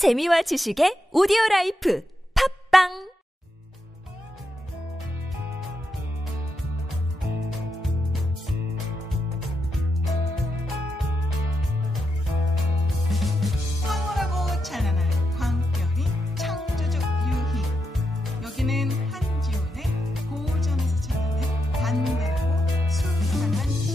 재미와 지식의 오디오 라이프. 팝빵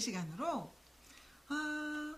시간으로 아,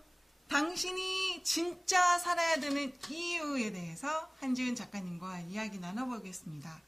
당신이 진짜 살아야 되는 이유에 대해서 한지훈 작가님과 이야기 나눠보겠습니다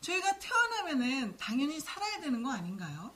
저희가 태어나면은 당연히 살아야 되는 거 아닌가요?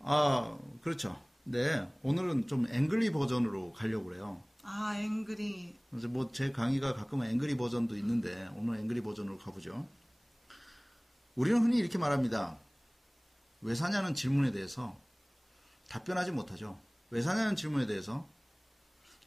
아, 그렇죠. 네. 오늘은 좀 angry 버전으로 가려고 그래요. 아, angry. 그래서 뭐 제 강의가 가끔은 angry 버전도 있는데 오늘 angry 버전으로 가보죠. 우리는 흔히 이렇게 말합니다. 왜 사냐는 질문에 대해서 답변하지 못하죠. 왜 사냐는 질문에 대해서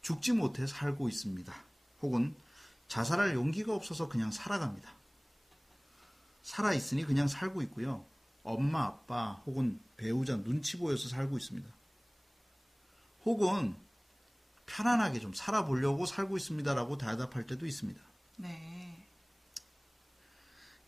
죽지 못해 살고 있습니다. 혹은 자살할 용기가 없어서 그냥 살아갑니다. 살아있으니 그냥 살고 있고요. 엄마, 아빠 혹은 배우자 눈치 보여서 살고 있습니다. 혹은 편안하게 좀 살아보려고 살고 있습니다라고 대답할 때도 있습니다. 네.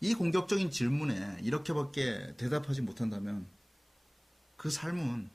이 공격적인 질문에 이렇게밖에 대답하지 못한다면 그 삶은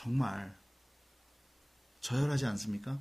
정말 저열하지 않습니까?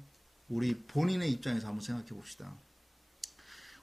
우리 본인의 입장에서 한번 생각해 봅시다.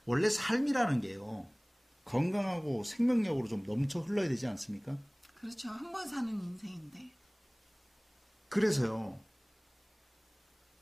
원래 삶이라는 게요, 건강하고 생명력으로 좀 넘쳐 흘러야 되지 않습니까? 그렇죠. 한 번 사는 인생인데. 그래서요,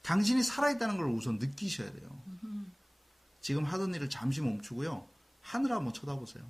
당신이 살아있다는 걸 우선 느끼셔야 돼요. 지금 하던 일을 잠시 멈추고요, 하늘 한번 쳐다보세요.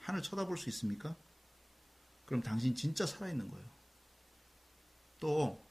하늘 쳐다볼 수 있습니까? 그럼 당신 진짜 살아있는 거예요. 또,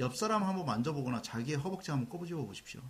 옆 사람 한번 만져보거나 자기의 허벅지 한번 꼬부집어 보십시오.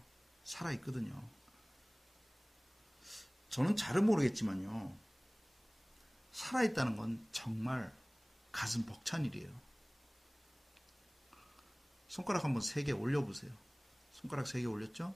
살아있거든요. 저는 잘은 모르겠지만요. 살아있다는 건 정말 가슴 벅찬 일이에요. 손가락 한번 세 개 올려보세요. 손가락 세 개 올렸죠?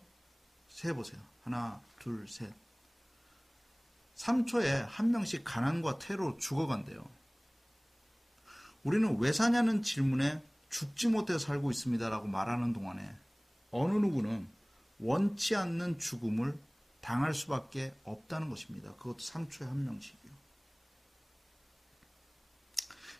세보세요. 하나, 둘, 셋. 3초에 한 명씩 가난과 태로 죽어간대요. 우리는 왜 사냐는 질문에 죽지 못해 살고 있습니다라고 말하는 동안에 어느 누구는 원치 않는 죽음을 당할 수밖에 없다는 것입니다. 그것도 3초에 한 명씩이요.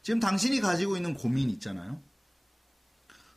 지금 당신이 가지고 있는 고민 있잖아요.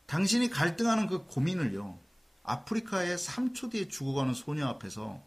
당신이 갈등하는 그 고민을요. 아프리카의 3초 뒤에 죽어가는 소녀 앞에서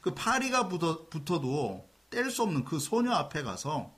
그 파리가 붙어, 붙어도 뗄 수 없는 그 소녀 앞에 가서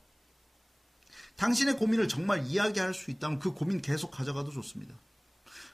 당신의 고민을 정말 이야기할 수 있다면 그 고민 계속 가져가도 좋습니다.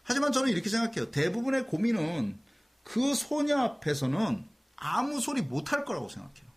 하지만 저는 이렇게 생각해요. 대부분의 고민은 그 소녀 앞에서는 아무 소리 못할 거라고 생각해요.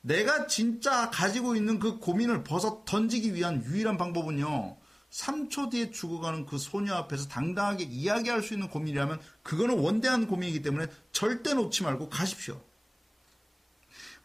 내가 진짜 가지고 있는 그 고민을 벗어 던지기 위한 유일한 방법은요. 3초 뒤에 죽어가는 그 소녀 앞에서 당당하게 이야기할 수 있는 고민이라면 그거는 원대한 고민이기 때문에 절대 놓지 말고 가십시오.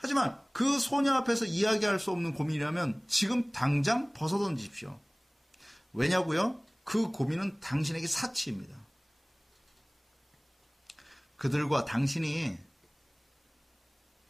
하지만 그 소녀 앞에서 이야기할 수 없는 고민이라면 지금 당장 벗어 던지십시오. 왜냐고요? 그 고민은 당신에게 사치입니다. 그들과 당신이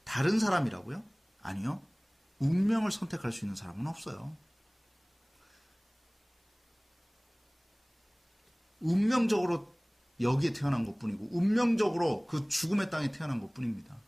다른 사람이라고요? 아니요. 운명을 선택할 수 있는 사람은 없어요. 운명적으로 여기에 태어난 것 뿐이고, 운명적으로 그 죽음의 땅에 태어난 것 뿐입니다.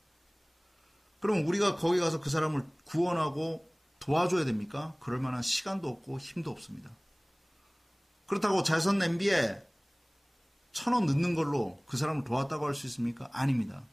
그럼 우리가 거기 가서 그 사람을 구원하고 도와줘야 됩니까? 그럴 만한 시간도 없고 힘도 없습니다. 그렇다고 자선 냄비에 천 원 넣는 걸로 그 사람을 도왔다고 할 수 있습니까? 아닙니다.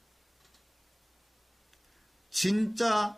진짜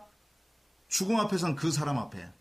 죽음 앞에선 그 사람 앞에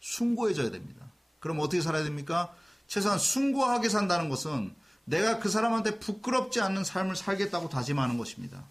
숭고해져야 됩니다. 그럼 어떻게 살아야 됩니까? 최소한 숭고하게 산다는 것은 내가 그 사람한테 부끄럽지 않는 삶을 살겠다고 다짐하는 것입니다.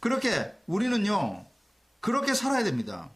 그렇게 우리는요, 그렇게 살아야 됩니다.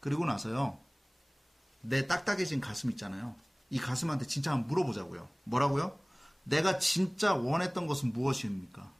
그리고 나서요, 내 딱딱해진 가슴 있잖아요. 이 가슴한테 진짜 한번 물어보자고요. 뭐라고요? 내가 진짜 원했던 것은 무엇입니까?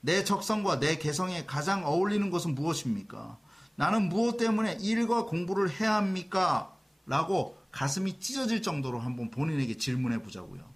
내 적성과 내 개성에 가장 어울리는 것은 무엇입니까? 나는 무엇 때문에 일과 공부를 해야 합니까? 라고 가슴이 찢어질 정도로 한번 본인에게 질문해 보자고요.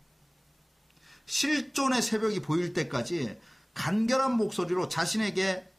실존의 새벽이 보일 때까지 간결한 목소리로 자신에게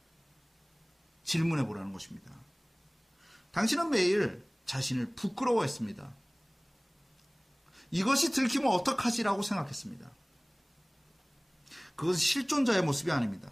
질문해 보라는 것입니다. 당신은 매일 자신을 부끄러워했습니다. 이것이 들키면 어떡하지라고 생각했습니다. 그것은 실존자의 모습이 아닙니다.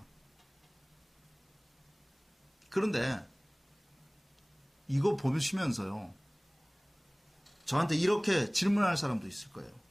그런데 이거 보시면서요. 저한테 이렇게 질문할 사람도 있을 거예요.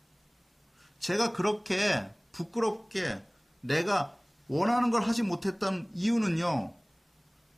제가 그렇게 부끄럽게 내가 원하는 걸 하지 못했던 이유는요.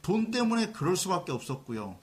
돈 때문에 그럴 수밖에 없었고요.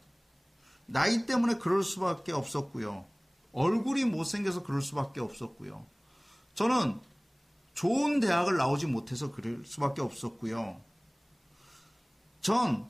나이 때문에 그럴 수밖에 없었고요. 얼굴이 못생겨서 그럴 수밖에 없었고요. 저는 좋은 대학을 나오지 못해서 그럴 수밖에 없었고요. 전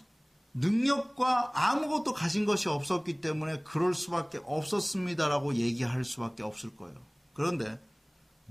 능력과 아무것도 가진 것이 없었기 때문에 그럴 수밖에 없었습니다라고 얘기할 수밖에 없을 거예요. 그런데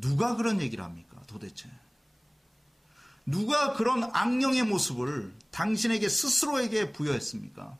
누가 그런 얘기를 합니까? 도대체. 누가 그런 악령의 모습을 당신에게 스스로에게 부여했습니까?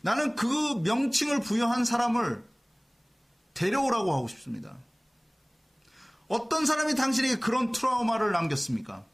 나는 그 명칭을 부여한 사람을 데려오라고 하고 싶습니다. 어떤 사람이 당신에게 그런 트라우마를 남겼습니까?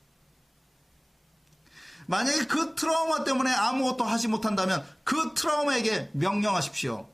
만약에 그 트라우마 때문에 아무것도 하지 못한다면 그 트라우마에게 명령하십시오.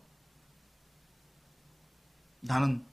나는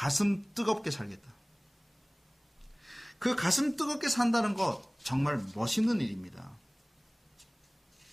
가슴 뜨겁게 살겠다. 그 가슴 뜨겁게 산다는 것 정말 멋있는 일입니다.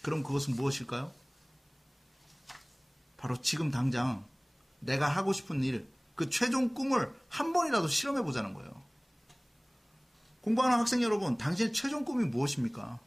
그럼 그것은 무엇일까요? 바로 지금 당장 내가 하고 싶은 일, 그 최종 꿈을 한 번이라도 실험해 보자는 거예요. 공부하는 학생 여러분, 당신의 최종 꿈이 무엇입니까?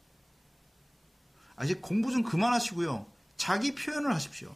아직 공부 좀 그만하시고요. 자기 표현을 하십시오.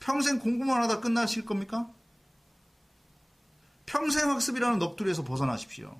평생 공부만 하다 끝나실 겁니까? 평생 학습이라는 넋두리에서 벗어나십시오.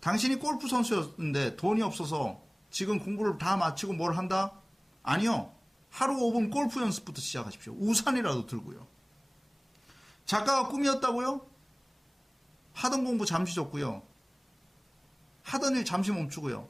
당신이 골프 선수였는데 돈이 없어서 지금 공부를 다 마치고 뭘 한다? 아니요. 하루 5분 골프 연습부터 시작하십시오. 우산이라도 들고요. 작가가 꿈이었다고요? 하던 공부 잠시 줬고요. 하던 일 잠시 멈추고요.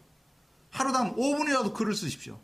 하루당 5분이라도 글을 쓰십시오.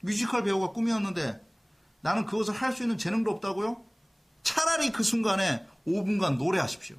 뮤지컬 배우가 꿈이었는데 나는 그것을 할 수 있는 재능도 없다고요? 차라리 그 순간에 5분간 노래하십시오.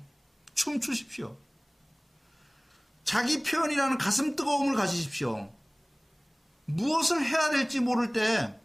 춤추십시오. 자기 표현이라는 가슴 뜨거움을 가지십시오. 무엇을 해야 될지 모를 때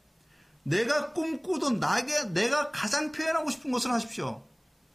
내가 꿈꾸던 나게 내가 가장 표현하고 싶은 것을 하십시오.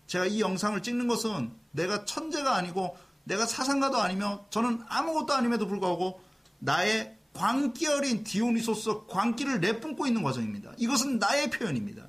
제가 이 영상을 찍는 것은 내가 천재가 아니고 내가 사상가도 아니며 저는 아무것도 아님에도 불구하고 나의 광기 어린 디오니소스 광기를 내뿜고 있는 과정입니다. 이것은 나의 표현입니다.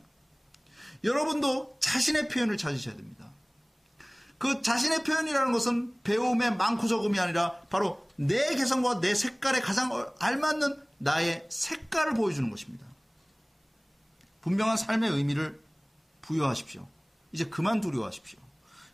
여러분도 자신의 표현을 찾으셔야 됩니다. 그 자신의 표현이라는 것은 배움의 많고 적음이 아니라 바로 내 개성과 내 색깔에 가장 알맞는 나의 색깔을 보여주는 것입니다. 분명한 삶의 의미를 부여하십시오. 이제 그만 두려워하십시오.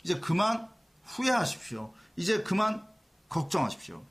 이제 그만 후회하십시오. 이제 그만 걱정하십시오.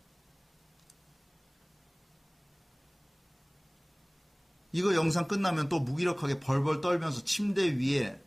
이거 영상 끝나면 또 무기력하게 벌벌 떨면서 침대 위에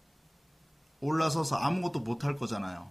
올라서서 아무것도 못할 거잖아요.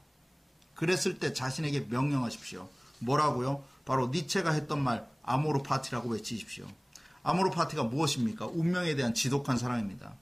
그랬을 때 자신에게 명령하십시오. 뭐라고요? 바로 니체가 했던 말 아모르 파티라고 외치십시오. 아모르 파티가 무엇입니까? 운명에 대한 지독한 사랑입니다.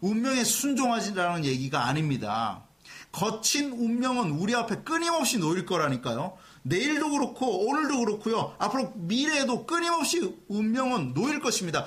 운명에 순종하지라는 얘기가 아닙니다. 거친 운명은 우리 앞에 끊임없이 놓일 거라니까요. 내일도 그렇고 오늘도 그렇고요. 앞으로 미래에도 끊임없이 운명은 놓일 것입니다.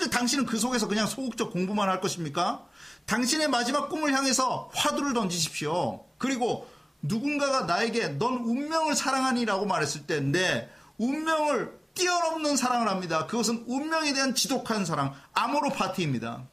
때 당신은 그 속에서 그냥 소극적 공부만 할 것입니까? 당신의 마지막 꿈을 향해서 화두를 던지십시오. 그리고 누군가가 나에게 넌 운명을 사랑하니라고 말했을 때 네, 운명을 뛰어넘는 사랑을 합니다. 그것은 운명에 대한 지독한 사랑, 아모로 파티입니다.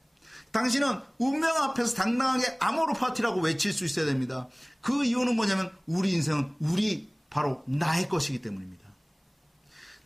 당신은 운명 앞에서 당당하게 아모로 파티라고 외칠 수 있어야 됩니다. 그 이유는 뭐냐면 우리 인생은 우리 바로 나의 것이기 때문입니다.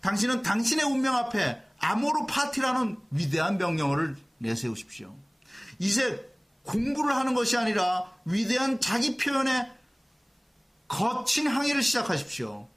당신은 당신의 운명 앞에 아모로 파티라는 위대한 명령어를 내세우십시오. 이제 공부를 하는 것이 아니라 위대한 자기 표현의 거친 항해를 시작하십시오.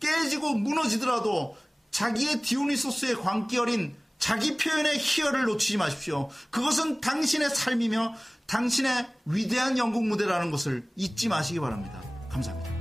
깨지고 무너지더라도 자기의 디오니소스의 광기 어린 자기 표현의 희열을 놓치지 마십시오. 그것은 당신의 삶이며 당신의 위대한 연극 무대라는 것을 잊지 마시기 바랍니다. 감사합니다.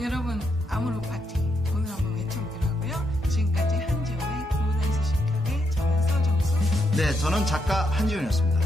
여러분 아모르 파티 오늘 한번 외쳐보기로 하고요. 지금까지 한지원의 고난수 식탁의 저는 서정수 네, 저는 작가 한지훈이었습니다.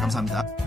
감사합니다. 감사합니다.